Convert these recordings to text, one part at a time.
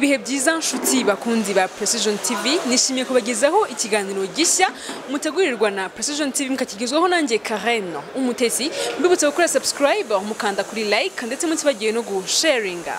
ibihe byiza nshuti bakunzi ba Precision TV nishimiye kubagezaho ikiganiro gishya. Mutegurirwa na Precision TV mukakigezwaho nanjye Karen. Umutesi mbibutse gukora subscribe mukanda kuri like ndetse mutibagiwe no gusharinga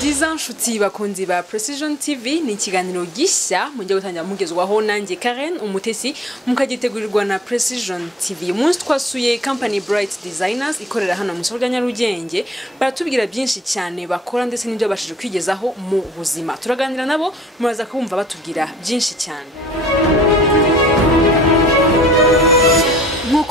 byiza nshuti bakunzi ba Precision TV ni ikiganiro gishya mujya gutangira mugezwaho nanjye Karen umutesi mukagitegurirwa na Precision TV uyu munsi twasuye company Bright Designers ikorera hano mu isoko rya Nyarugenge. Baratubwira byinshi cyane bakora ndetse n'ibyo babashije kwigezaho mu buzima. Turaganira nabo muraza kubumva batubwira byinshi cyane.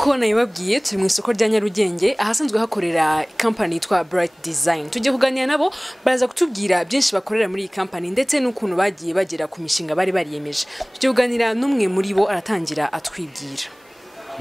Nk'uko nabibabwiye turi mu isoko rya nyarugenge ahasanzwe hakorera kampani yitwa Bright Design. Tugiye kuganira nabo baraza kutubwira byinshi bakorera muri iyi kampani ndetse n'ukuntu bagiye bagera ku mishinga bari bariyemeje. Tugiye kuganira n'umwe muri bo aratangira atwibwira.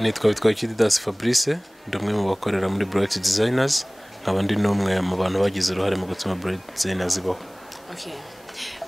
Nitwa witwa Kididas Fabrice ndi umwe mu bakorera muri Bright Designers nkaba ndi n'umwe mu bantu bagize uruhare mu gutuma Bright Designers ibaho. Okay.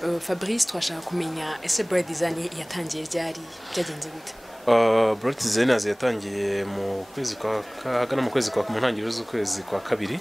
uh, Fabrice twashaka kumenya ese Bright Design yatangiye ryari? Byagenze gute? Uh, Bright Designers yatangiye mu kwezi kwa hagana mu kwezi kwa mu ntangiriro z'ukwezi kwa kabiri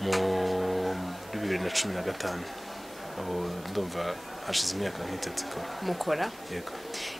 mu muri bibiri na cumi na gatanu. Ndumva hashize imyaka nk'itatu ikora mukora? Yego.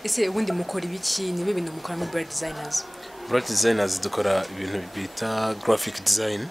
Ese ubundi mukora ibiki? Nibe bintu mukora muri Bright Designers. Bright Designers dukora ibintu bita graphic design.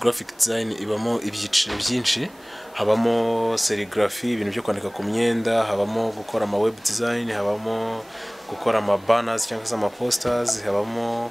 Graphic design ibamo ibyiciro byinshi. Habamo serigraphy ibintu byo kwandika ku myenda habamo gukora ama web design habamo gukora ama banners cyangwa se ama posters habamo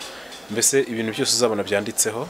mbese ibintu byose uzabona byanditseho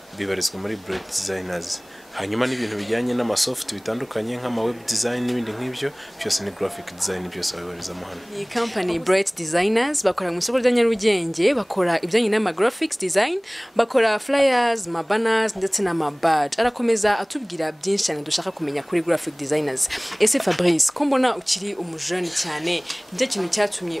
bibarizwa muri Bright Designers. Hanyuma n'ibintu bijyanye n'amasoft bitandukanye nk'ama web design n'ibindi nk'ibyo byose ni graphic design byose babibarizamo hano. Iyi company Bright Designers bakora mu isoko rya Nyarugenge bakora ibijyanye n'ama graphics design bakora flyers ma banners ndetse n'ama badge arakomeza atubwira byinshi cyane dushaka kumenya kuri graphic designers. Ese Fabrice ko mbona ukiri umujene cyane ni cyo kintu cyatumye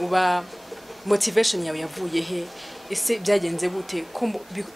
uba motivation yawe yavuye he? Ese byagenze gute? Ko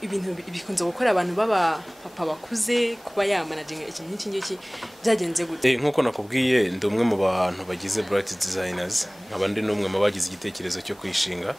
ibintu bi- bikunze gukora abantu baba papa bakuze kuba yamanaginga ikintu nk'iki ngiki byagenze gute? Eh, nk'uko nakubwiye ndi umwe mu bantu bagize Bright Designers nkaba ndi n'umwe mu bagize igitekerezo cyo kwishinga.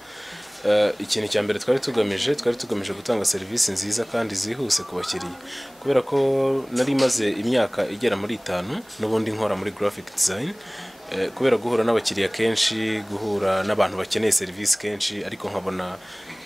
Eh, ikintu cya mbere twari tugamije twari tugamije gutanga serivisi nziza kandi zihuse ku bakiriya. Kubera ko nari maze imyaka igera muri itanu n'ubundi nkora muri graphic design kubera guhura n'abakiriya kenshi guhura n'abantu bakeneye serivisi kenshi ariko nkabona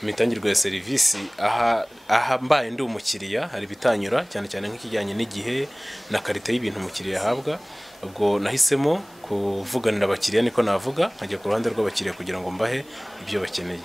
imitangirwe ya serivisi aha aha mbaye ndi umukiriya hari ibitanyura cyane cyane nk'ikijyanye n'igihe na karite y'ibintu umukiriya ahabwa ubwo nahisemo kuvuganira abakiriya niko navuga nkajya ku ruhande rw'abakiriya kugira ngo mbahe ibyo bakeneye.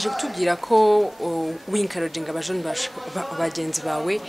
Uje kutubwira ko winkarajinga abajoni bagenzi bawe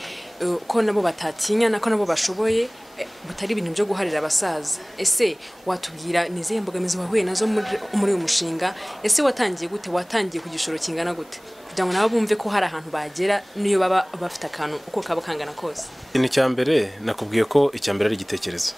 ko nabo batatinyana ko nabo bashoboye eh, butari ibintu byo guharira abasaza. Ese watubwira ni izihe mbogamizi wahuye na zo muri uyu mushinga? Ese watangiye gute? Watangiye ku gishoro kingana gute? Kugira ngo nabo bumve ko hari ahantu bagera niyo baba bafite akantu uko kaba kangana kose. Ikintu cya mbere nakubwiye ko icya mbere ari igitekerezo.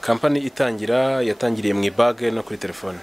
Kampani itangira yatangiriye mu ibage no kuri telefone.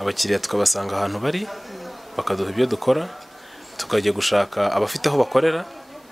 Abakiriya tukabasanga ahantu bari bakaduha ibyo dukora tukajya gushaka abafite aho bakorera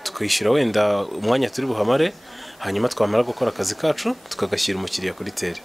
tukishyura wenda umwanya turi buhamare hanyuma twamara gukora akazi kacu tukagashyira umukiriya kuri tere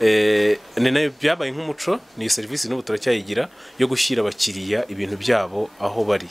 Eh, ni na yo byabaye nk'umuco niyo serivisi n'ubu turacyayigira yo gushyira abakiriya ibintu byabo aho bari.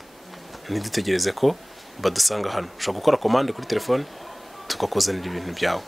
Ntidutegereze ko badusanga hano. Ushobora gukora komande kuri telefone tukakuzanira ibintu byawe.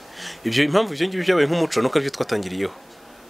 Ibyo impamvu ibyo ngibyo byabaye nk'umuco nuko ari byo twatangiriyeho.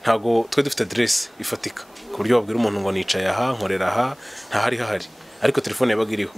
Ntabwo twe dufite aderesi ifatika. Ku buryo wabwira umuntu ngo nicaye aha nkorera aha ntahari hahari. Ariko telefone yabaga iriho.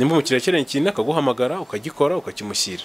Nimba umukiriya akeneye ikintu akaguhamagara ukagikora ukakimushyira.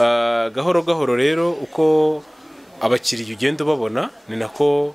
Ah, gahoro gahoro rero uko abakiriya ugenda ubabona ni nako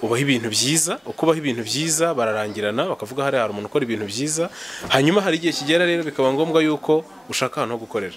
ubaha ibintu byiza. Uko ubaha ibintu byiza bararangirana bakavuga hari hari umuntu ukora ibintu byiza. Hanyuma hari igihe kigera rero bikaba ngombwa yuko ushaka ahantu ho gukorera.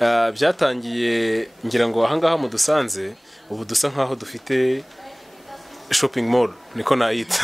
Ah, byatangiye ngira ngo ahangaha mudusanze ubu dusa nkaho dufite shopping mall niko nayita.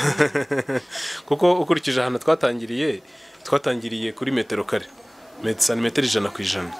Kuko ukurikije ahantu twatangiriye twatangiriye kuri metero kare. Met- santimetero ijana ku ijana.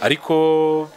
Ariko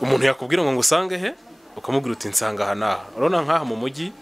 umuntu yakubwira ngo ngusange he? Ukamubwira uti nsanga aha n'aha. Urabona nk'aha mu mujyi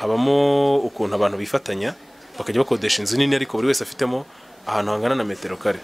habamo ukuntu abantu bifatanya bakajya bakodesha inzu nini ariko buri wese afitemo ahantu hangana na metero kare.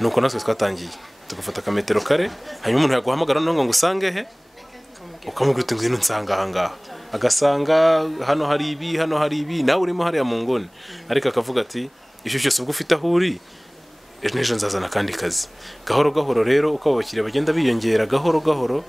Nuko natwe twatangiye. Tugafata akametero kare hanyuma umuntu yaguhamagara noneho ngo ngusange he? Ukamubwira uti ngwino nsanga aha ngaha agasanga hano hari ibi hano hari ibi nawe urimo hariya mu nguni. Ariko akavuga ati icyo cyose ubwo ufite aho uri ejo n'ejo nzazana akandi kazi. Gahoro gahoro rero uko abo bakiriya bagenda biyongera gahoro gahoro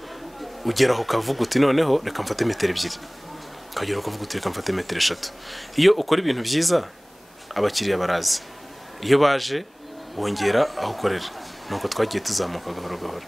ugeraho ukavuga uti noneho reka mfate metero ebyiri. Ukagera ukavuga uti reka mfate metero eshatu. Iyo ukora ibintu byiza abakiriya baraza. Iyo baje wongera aho ukorera. Nuko twagiye tuzamuka gahoro gahoro.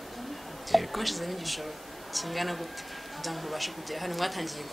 Kingana gute? Kugira ngo mubashe kugera hano mwatangiye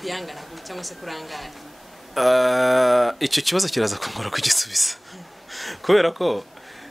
kuyangana cyangwa se kurangara Ah, icyo kibazo kiraza kungora kugisubiza kubera ko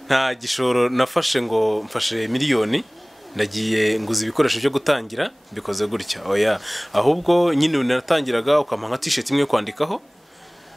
nta gishoro nafashe ngo mfashe miliyoni ndagiye nguza ibikoresho byo gutangira mbikoze gutya oya ahubwo nyine natangiraga ukampa nka t-shirt imwe yo kwandikaho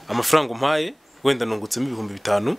amafaranga umpaye wenda nungutsemo ibihumbi bitanu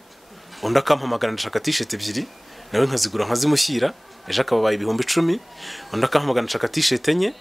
undi akampamagara ndashaka t-shirt ebyiri nawe nkazigura nkazimushyira ejo akababaye ibihumbi icumi undi akampamagara ndashaka t-shirt enye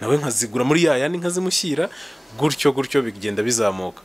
nawe nkazigura muri ya yandi nkazimushyira gutyo gutyo bigenda bizamuka.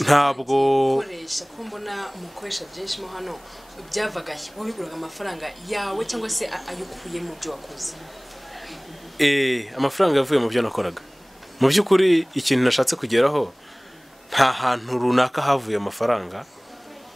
Ntabwo ukoresha ko mbona umukoresha byinshi mo hano byavaga wowe biguraga amafaranga yawe cyangwa se a- ayo ukuye mu byo wakoze? Eh, amafaranga yavuye mu byo nakoraga. Mu by'ukuri ikintu nashatse kugeraho nta hantu runaka havuye amafaranga.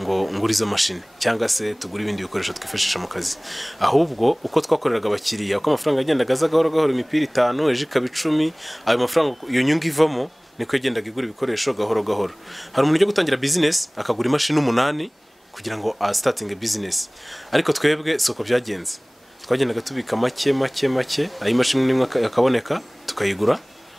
Ngo ngure izo mashini cyangwa se tugure ibindi bikoresho twifashisha mu kazi. Ahubwo uko twakoreraga abakiriya uko amafaranga yagendaga aza gahoro gahoro imipira itanu ejo ikaba icumi ayo mafaranga iyo nyungu ivamo niko yagendaga igura ibikoresho gahoro gahoro. Hari umuntu ujya gutangira bizinesi akagura imashini umunani kugira ngo asitatinge bizinesi ariko twebwe si uko byagenze. Twagendaga tubika make make make ayo imashini imwe aka- akaboneka tukayigura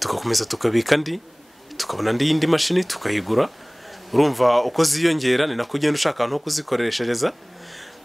tugakomeza tukabika andi tukabona yindi mashini tukayigura urumva uko ziyongera ni nako ugenda ushaka ahantu ho kuzikoreshereza.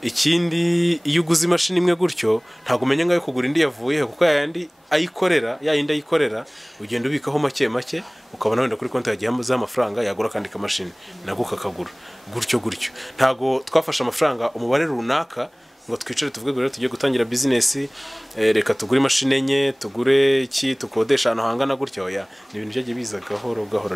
Ikindi iyo uguze imashini imwe gutyo ntabwo umenya ngayo kugura indi yavuye he kuko yayandi ayikorera yayindi ayikorera ugenda ubikaho make make ukabona wenda kuri konti yagiye amafaranga yagura akandi kamashini nako kakagura. Gutyo gutyo. Ntabwo twafashe amafaranga umubare runaka ngo twicare tuvuge rero tugiye gutangira bizinesi eh, reka tugure imashini enye tugure iki tukodesha ahantu hangana gutya. Oya ni ibintu byagiye biza gahoro gahoro.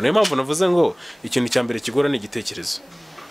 Niyo mpamvu navuze ngo ikintu cya mbere kigora ni igitekerezo.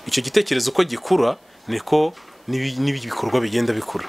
Icyo gitekerezo uko gikura niko n'ibi- n'ibikorwa bigenda bikura.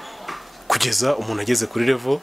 Kugeza umuntu ageze kuri revo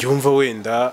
yumva wenda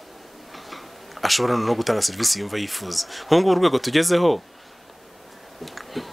ashobora no gutanga serivisi yumva yifuza. Nk'ubu ngubu urwego tugezeho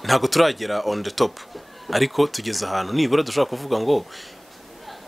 ntabwo turagera on the top. Ariko tugeze ahantu nibura dushobora kuvuga ngo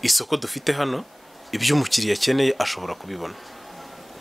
isoko dufite hano ibyo umukiriya akeneye ashobora kubibona.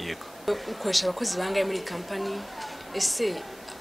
Yego. Ukoresha abakozi bangahe muri kampani ese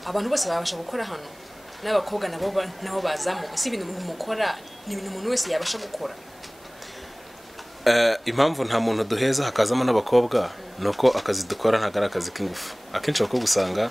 abantu bose babasha gukora hano? N'abakobwa nabo nabo bazamuka si ibintu umuntu mukora ni ibintu umuntu wese yabasha gukora? Eh, impamvu nta muntu duheza hakazamo n'abakobwa ni uko akazi dukora ntabwo ari akazi k'ingufu. Akenshi abakobwa usanga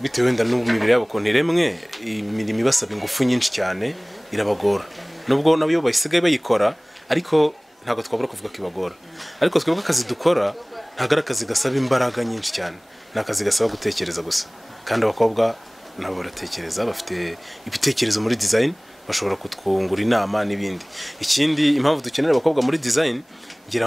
bitewe wenda n'imibiri yabo ukuntu iremwe imirimo ibasaba ingufu nyinshi cyane irabagora. Nubwo nabo iyo basigaye bayikora ariko ntabwo twabura kuvuga ko ibagora. Ariko twebwe akazi dukora ntabwo ari akazi gasaba imbaraga nyinshi cyane. Ni akazi gasaba gutekereza gusa. Kandi abakobwa nabo baratekereza bafite ibitekerezo muri design bashobora kutwungura inama n'ibindi. Ikindi impamvu dukenera abakobwa muri design ngira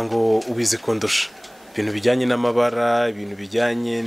ngo ubizi kundusha. Ibintu bijyanye n'amabara ibintu bijyanye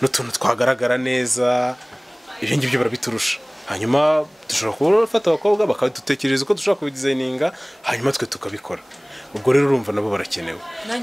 n'utuntu twagaragara neza ibyo ngibyo barabiturusha. Hanyuma dushobora kuba bafata abakobwa bakadutekereza uko dushobora kubidizayininga hanyuma twe tukabikora. Ubwo rero urumva nabo barakenewe.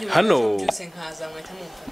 Hano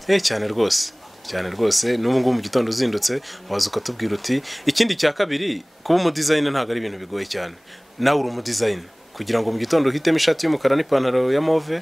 Eh cyane rwose. Cyane rwose. N'ubu ngubu mu gitondo uzindutse waza ukatubwira uti ikindi cya kabiri kuba umudizayina ntabwo ari ibintu bigoye cyane. Nawe uri umudizayina kugira ngo mu gitondo uhitemo ishati y'umukara n'ipantaro ya move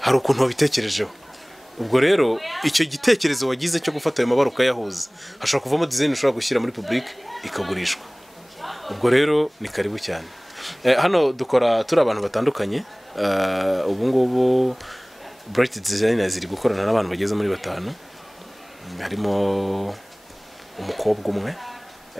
hari ukuntu wabitekerejeho. Ubwo rero icyo gitekerezo wagize cyo gufata ayo mabara ukayahuza hashobora kuvamo dizayini ushobora gushyira muri public ikagurishwa. Ubwo rero ni karibu cyane. Eh, hano dukora turi abantu batandukanye. Eh, ubu ngubu bright designers iri gukorana n'abantu bageze muri batanu. Harimo umukobwa umwe.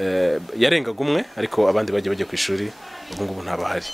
Eh, yarengaga umwe ariko abandi bagiye bajya ku ishuri ubu ngubu ntabahari.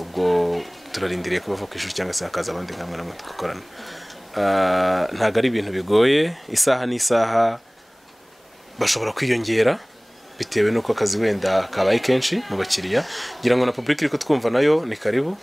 Ubwo turarindiriye ko bava ku ishuri cyangwa se hakaza abandi nkamwe namwe tugakorana. Ntabwo ari ibintu bigoye. Isaha n'isaha bashobora kwiyongera. Bitewe n'uko akazi wenda kabaye kenshi mu bakiriya. Ngira ngo na public iri kutwumva na yo ni karibu.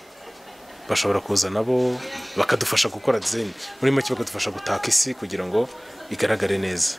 Bashobora kuza nabo bakadufasha gukora design. Muri make bakadufasha gutaka isi kugira ngo igaragare neza.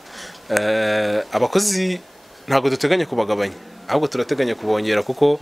Eh, abakozi ntabwo duteganya kubagabanya ahubwo turateganya kubongera kuko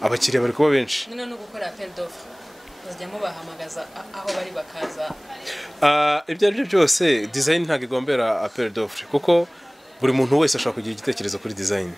abakiriya bari kuba benshi. No gukora appel d'offre muzajya mubahamagaza a- aho bari bakaza. Ah, ibyo ari byo byose design ntabwo igombera appel d'offre kuko buri muntu wese ashobora kugira igitekerezo kuri design.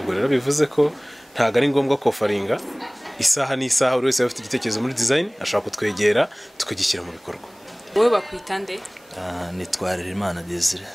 Ubwo rero bivuze ko ntabwo ari ngombwa kofaringa isaha n'isaha buri wese aba afite igitekerezo muri design ashobora kutwegera tukagishyira mu bikorwa. Wowe bakwita nde? Ah, nitwa Harerimana Desire.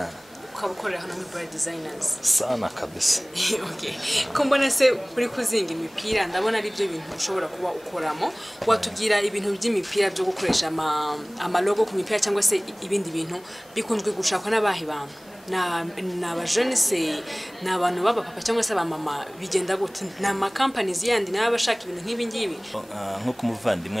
Ukaba ukorera hano muri Bright Designers. Sana kabisa. Okay. ko mbona se uri kuzinga imipira ndabona ari byo bintu ushobora kuba ukoramo. Watubwira ibintu by'imipira byo gukoresha ama, amalogo ku mipira cyangwa se ibindi bintu bikunzwe gushakwa n'abahe bantu? Ni abajene se ni abantu b'abapapa cyangwa se abamama bigenda gute? Ni amakampanizi yandi nawe aba ashaka ibintu nk'ibi ngibi? Ah, nk'uko umuvandimwe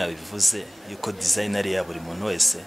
yabivuze yuko design ari iya buri muntu wese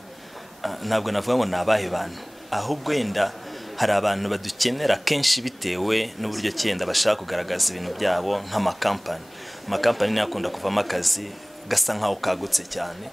ah, ntabwo navuga ngo ni abahe bantu. Ahubwo wenda hari abantu badukenera kenshi bitewe n'uburyo cyenda bashaka kugaragaza ibintu byabo nk'amakampani amakampani niyo akunda kuvamo akazi gasa nk'aho kagutse cyane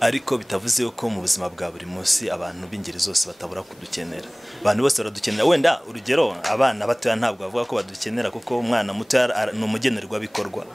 ariko bitavuze yuko mu buzima bwa buri munsi abantu b'ingeri zose batabura kudukenera. Abantu bose baradukenera. Wenda urugero abana batoya ntabwo bavuga ko badukenera kuko umwana muto ni umugenerwabikorwa.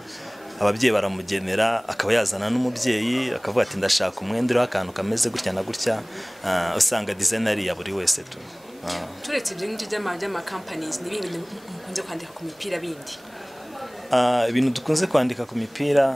Ababyeyi baramugenera akaba yazana n'umubyeyi akavuga ati ndashaka umwenda uriho akantu kameze gutya na gutya. Ah, usanga design ari iya buri wese tu. Ah. turetse ibyo ngibyo by'ama- by'amakampanizi ni ibihe bintu mukunze kwandika ku mipira bindi? Ah, ibintu dukunze kwandika ku mipira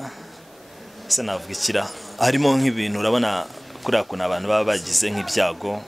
se navuga ikira. Harimo nk'ibintu urabona kuriya kuntu abantu baba bagize nk'ibyago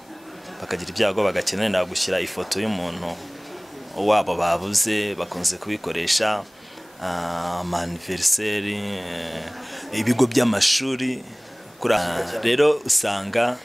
bakagira ibyago bagakenera gushyira ifoto y'umuntu wabo babuze bakunze kubikoresha ah, amaniveriseri eh, ibigo by'amashuri. Rero usanga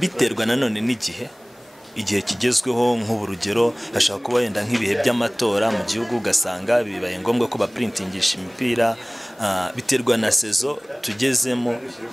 biterwa nanone n'igihe igihe kigezweho nk'ubu rugero hashobora kuba wenda nk'ibihe by'amatora mu gihugu ugasanga bibaye ngombwa ko baprintingisha imipira ah, biterwa na sezo tugezemo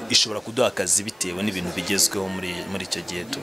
ishobora kuduha akazi bitewe n'ibintu bigezweho muri muri icyo gihe tu.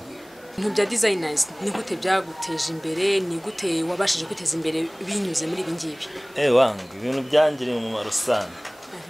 Ibintu bya designers ni gute byaguteje imbere ni gute wabashije kwiteza imbere binyuze muri ibi ngibi? Eh wangu ibintu byangiriye umumaro sana.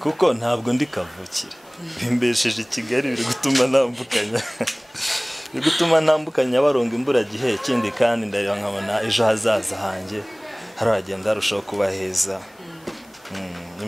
Kuko ntabwo ndi kavukire. Bimbesheje i Kigali biri gutuma nambukanya. Biri gutuma nambukanya baronga imburagihe ikindi kandi ndareba nkabona ejo hazaza hanjye haragenda harushaho kuba heza. Mm,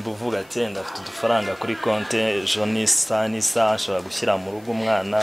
nimba uvuga ati wenda afite udufaranga kuri konti ejo n'isaha n'isaha nshobora gushyira mu rugo umwana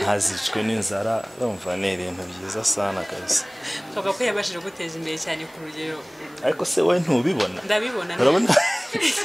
ntazicwe n'inzara. Urumva ni ibintu byiza sana kabisa. Twavuga ko yabashije guteza imbere cyane ku rugero. Ariko se wowe ntubibona? Ndabibona urabona?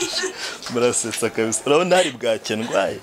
Murasetsa kabisa. Urabona hari bwake ndwaye?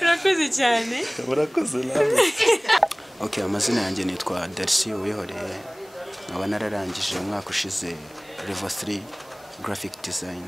Urakoze cyane. Urakoze nawe ok amazina yanjye nitwa darcy uwihoreye. Nkaba nararangije umwaka ushize 3 graphic design.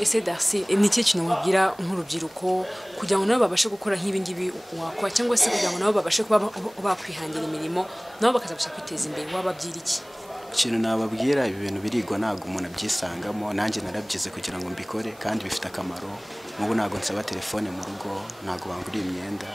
Ese darcy ni ikihe kintu wabwira nk'urubyiruko kugira ngo nabo babashe gukora nk'ibi ngibi wakora cyangwa se kugira ngo nabo babashe kuba ba- bakwihangira imirimo nabo bakazabasha kwiteza imbere wababwira iki? Ikintu nababwira ibi bintu birigwa ntabwo umuntu abyisangamo nanjye narabyize kugira ngo mbikore kandi bifite akamaro. Nk'ubu ntabwo nsaba telefone mu rugo ntabwo banguriye imyenda.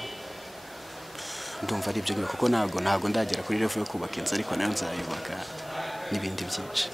Ndumva ari ibyo ngibyo kuko ntabwo ntabwo ndagera kuri level yo kubaka inzu ariko na yo nzayubaka n'ibindi byinshi.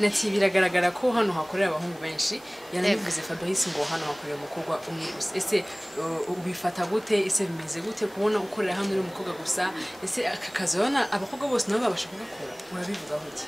Nati biragaragara ko hano hakorera abahungu benshi. Yanabivuze fabrice ngo hano hakorera umukobwa umwe gusa. Ese uh, ubifata gute? Ese bimeze gute kubona ukorera hano uri umukobwa gusa? Ese aka kazi urabona abakobwa bose nabo babasha kugakora? Urabivugaho iki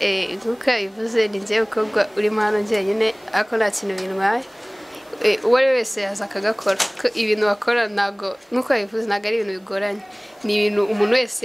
Eh, nk'uko yabivuze ni njyewe mukobwa urimo hano njyenyine ariko nta kintu bintwaye. Eh, uwo ari we wese yaza akagakora. Ko ibintu bakora ntabwo nk'uko yabivuze ntabwo ari ibintu bigoranye. Ni ibintu umuntu wese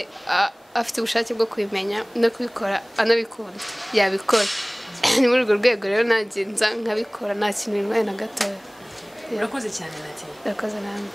afite ubushake bwo kubimenya no kubikora anabikunda. Yabikora. Ni muri urwo rwego rero nanjye nza nkabikora nta kintu bintwaye na gatoya urakoze cyane nati. Urakoze namwe.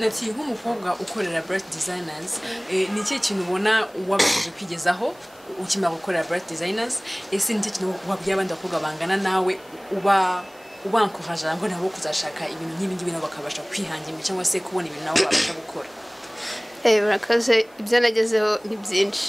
Nati nk'umukobwa ukorera bright designers eh, ni ikihe kintu ubona wabashije kwigezaho? Ukimara gukorera bright designers? Ese ni ikihe kintu wabwira abandi bakobwa bangana nawe? Uba ubankoraje ngo nabo kuzashaka ibintu nk'ibi ngibi nabo bakabasha kwihangira imirimo cyangwa se kubona ibintu nabo babasha gukora. Eh, murakoze ibyo nagezeho ni byinshi.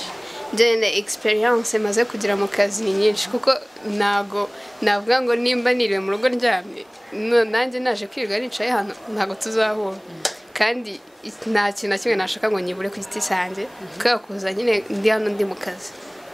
Njyewe experience maze kugira mu kazi ni nyinshi kuko ntago navuga ngo nimba niriwe mu rugo ndyamye no- nanjye naje kwirirwa nicaye hano ntago tuzahura kandi nta kintu na kimwe nashaka ngo nyibure ku giti cyanjye kubera kuza nyine ndi hano ndi mu kazi.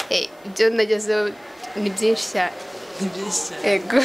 Eh, ibyo nagezeho ni byinshi cyane. Ni byinshi cyane ego.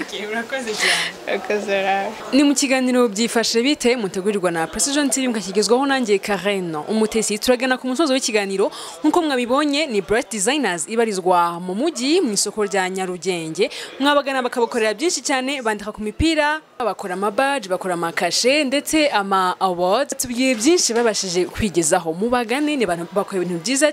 Okay urakoze cyane. Urakoze nawe ni mu kiganiro byifashe bite? Mutegurirwa na Precision TV mukakigezwaho nanjye Karen. Umutesi turagana ku musozo w'ikiganiro. Nk'uko mwabibonye ni Bright Designers ibarizwa mu mujyi mu isoko rya Nyarugenge. Mwabagana bakabakorera byinshi cyane bandika ku mipira bakora ama badge bakora amakashe ndetse ama awards. Tubwiye byinshi babashije kwigezaho. Mubagane ni abantu bakora ibintu byiza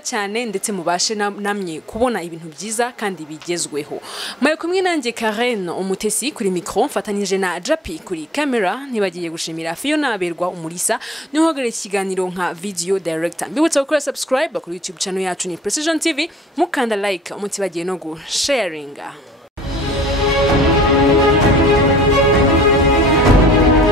cyane ndetse mubashe na- namwe kubona ibintu byiza kandi bigezweho. Mwari kumwe nanjye Karen umutesi kuri micro mfatanyije na Japi kuri camera ntibagiye gushimira Fiona Aberwa umurisa ni ho uhagarariye ikiganiro nka video director. Mbibutsa gukora subscribe kuri YouTube channel yacu ni Precision TV mukanda like umutibagiye no gusharinga.